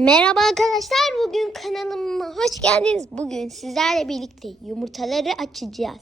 Merhaba arkadaşlar. Bugün kanalıma hoş geldiniz. Bugün sizlerle birlikte yumurtaları açacağız.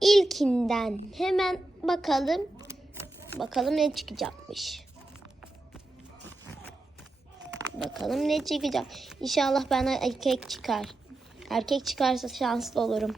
İlkinden hemen bakalım. Bakalım ne çıkacakmış. Bakalım ne çıkacak. İnşallah bana erkek çıkar. Erkek çıkarsa şanslı olurum.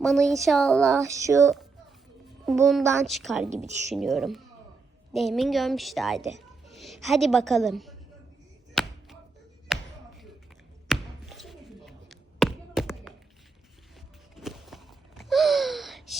Bana inşallah şu bundan çıkar gibi düşünüyorum. Demin görmüşlerdi. Hadi bakalım.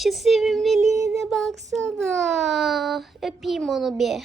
Şu sevimliliğine baksana. Öpeyim onu bir.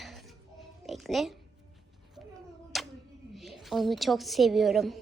Bekle. Onu çok seviyorum.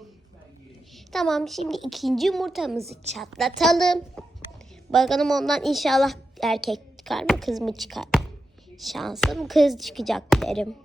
Tamam şimdi ikinci yumurtamızı çatlatalım. Bakalım ondan inşallah erkek çıkar mı kız mı çıkar. Şansım kız çıkacak derim.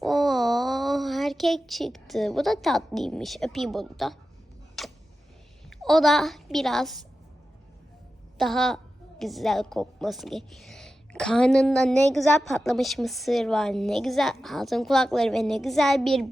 Oo erkek çıktı. Bu da tatlıymış. Öpeyim onu da. O da biraz daha güzel kokması. ge- Karnında ne güzel patlamış mısır var. Ne güzel altın kulakları ve ne güzel bir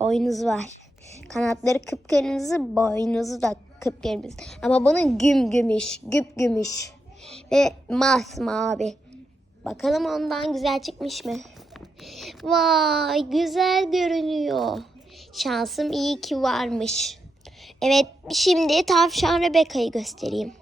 boynuz var. Kanatları kıpkırmızı, boynuzu da kıpkırmızı. Ama bunun güm gümüş, güp gümüş ve masmavi. Bakalım ondan güzel çıkmış mı? Vay güzel görünüyor. Şansım iyi ki varmış. Evet şimdi tavşan Rebeka'yı göstereyim.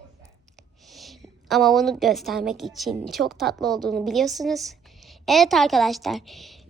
Ama onu göstermek için çok tatlı olduğunu biliyorsunuz. Evet arkadaşlar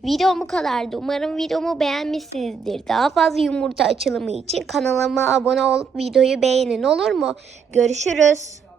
videom bu kadardı. Umarım videomu beğenmişsinizdir. Daha fazla yumurta açılımı için kanalıma abone olup videoyu beğenin olur mu? Görüşürüz.